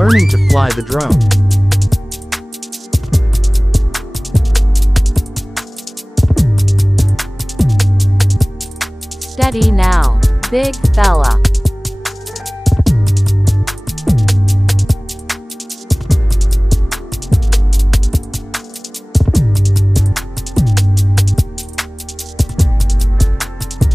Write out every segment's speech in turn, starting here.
learning to fly the drone. Steady now, big fella.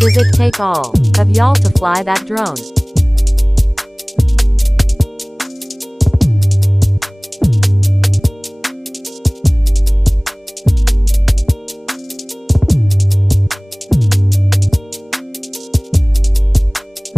Does it take all of y'all to fly that drone?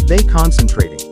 They concentrating.